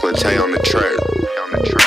Tay on the track. On the track.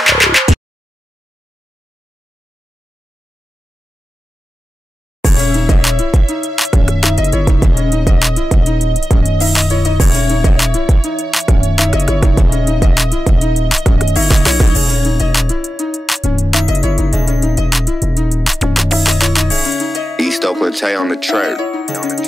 East Oakland Tay on the track. On the track.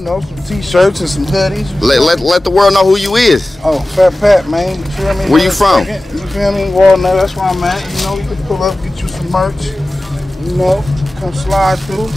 You know, some t-shirts and some hoodies. Let, let, let the world know who you is. Oh, Fat Pat, man. You feel me? Where you from? second, You feel me? Walnut, that's where I'm at. You know, you can pull up, get you some merch. You know, come slide through.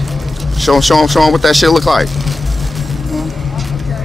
Show show 'em, show 'em what that shit look like.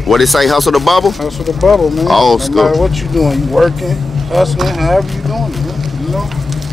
What it say, hustle the bubble? For the bubble, man. Old no school. matter what you doing, you working, hustling, however you doing it, man. You know,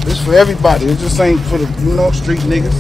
it's for everybody. It just ain't for the, you know, street niggas.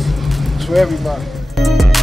It's for everybody.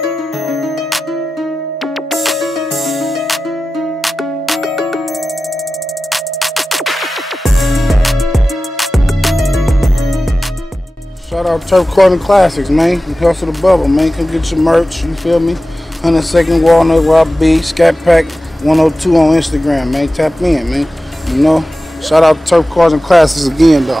Shout out Turf Clothing Classics, man. Hustle the bubble, man. Come get your merch, you feel me? 102nd Walnut where I be, Scat Pack 102 on Instagram, man. Tap in, man. You know? Shout out Turf Clothing Classics again, though.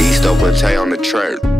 East Oakland on the track.